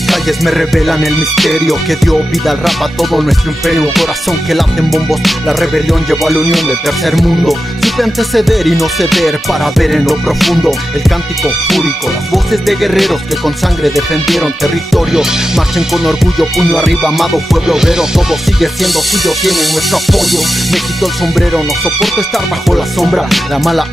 calles me revelan el misterio que dio vida al rap a todo nuestro imperio. Corazón que late en bombos, la rebelión llevó a la unión del tercer mundo. Supe anteceder y no ceder para ver en lo profundo el cántico fúrico, las voces de guerreros que con sangre defendieron territorio. Marchen con orgullo, puño arriba, amado pueblo obrero. Todo sigue siendo suyo, tienen nuestro apoyo. Me quito el sombrero, no soporto estar bajo la sombra. La mala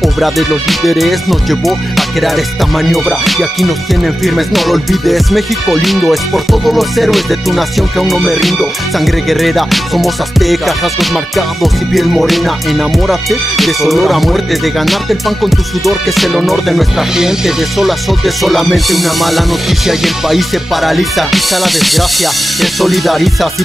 obra de los líderes nos llevó crear esta maniobra. Y aquí nos tienen firmes, no lo olvides. México lindo es por todos los héroes de tu nación que aún no me rindo. Sangre guerrera, somos aztecas, rasgos marcados y piel morena. Enamórate de dolor a muerte, de ganarte el pan con tu sudor, que es el honor de nuestra gente. De sol a sol, de solamente una mala noticia y el país se paraliza. Quizá la desgracia se solidariza si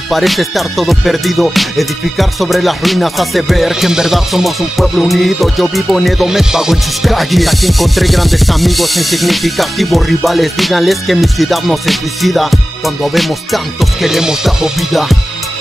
parece estar todo perdido. Edificar sobre las ruinas hace ver que en verdad somos un pueblo unido. Yo vivo en Edo, me pago en sus calles. Aquí encontré grandes amigos insignificativos rivales. Díganles que mi ciudad no se suicida. Cuando vemos tantos que le hemos dado vida.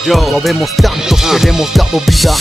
Yo. Cuando vemos tantos que le hemos dado vida.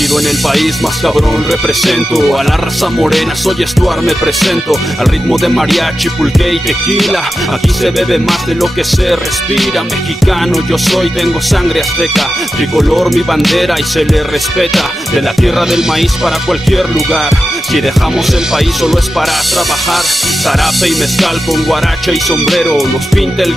En el país más cabrón represento. A la raza morena soy Stuart me presento. Al ritmo de mariachi, pulque y tequila. Aquí se bebe más de lo que se respira. Mexicano yo soy, tengo sangre azteca. Tricolor mi bandera y se le respeta. De la tierra del maíz para cualquier lugar. Si dejamos el país solo es para trabajar. Zarape y mezcal con guaracha y sombrero. Nos pinta el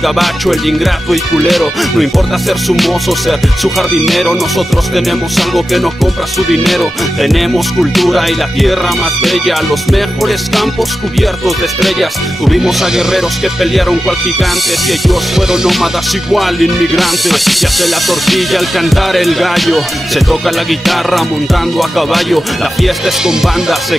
gabacho, el ingrato y culero. No importa ser su mozo, ser su jardinero Nosotros tenemos algo que no compra su dinero. Tenemos cultura y la tierra más bella Los mejores campos cubiertos de estrellas. Tuvimos a guerreros que pelearon cual gigantes Y ellos fueron nómadas igual inmigrantes. Se hace la tortilla al cantar el gallo. Se toca la guitarra montando a caballo. La fiesta es con banda, se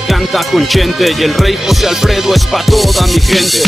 canta con gente y el rey José Alfredo es pa' toda mi gente.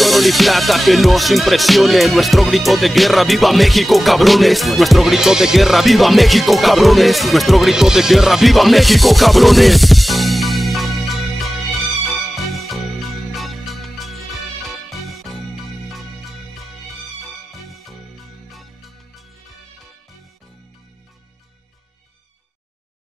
Oro ni plata que nos impresione. Nuestro grito de guerra, viva México, cabrones. Nuestro grito de guerra, viva México, cabrones. Nuestro grito de guerra, viva México, cabrones.